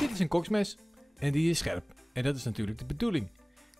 Dit is een koksmes en die is scherp. En dat is natuurlijk de bedoeling.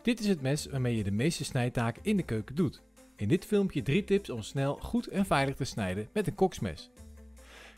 Dit is het mes waarmee je de meeste snijtaken in de keuken doet. In dit filmpje drie tips om snel, goed en veilig te snijden met een koksmes.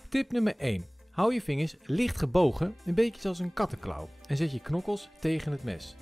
Tip nummer 1. Hou je vingers licht gebogen, een beetje zoals een kattenklauw, en zet je knokkels tegen het mes.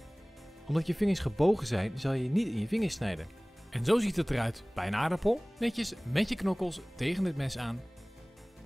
Omdat je vingers gebogen zijn, zal je niet in je vingers snijden. En zo ziet het eruit bij een aardappel, netjes met je knokkels tegen het mes aan.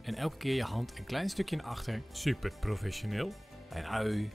En elke keer je hand een klein stukje naar achter, super professioneel. Een ui,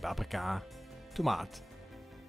paprika, tomaat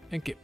en kip.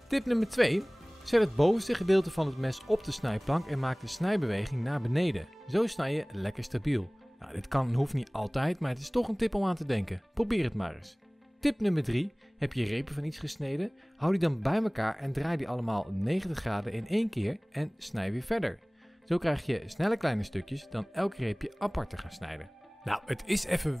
Tip nummer 2. Zet het bovenste gedeelte van het mes op de snijplank en maak de snijbeweging naar beneden. Zo snij je lekker stabiel. Nou, dit kan en hoeft niet altijd, maar het is toch een tip om aan te denken. Probeer het maar eens. Tip nummer 3. Heb je repen van iets gesneden? Hou die dan bij elkaar en draai die allemaal 90 graden in één keer en snij weer verder. Zo krijg je snelle kleine stukjes dan elk reepje apart te gaan snijden. Nou, het is even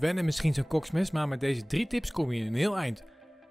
wennen misschien zo'n koksmes, maar met deze drie tips kom je in een heel eind.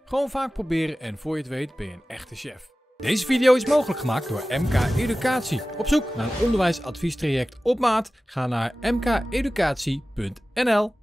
Gewoon vaak proberen en voor je het weet ben je een echte chef. Deze video is mogelijk gemaakt door MK Educatie. Op zoek naar een onderwijsadviestraject op maat? Ga naar mkeducatie.nl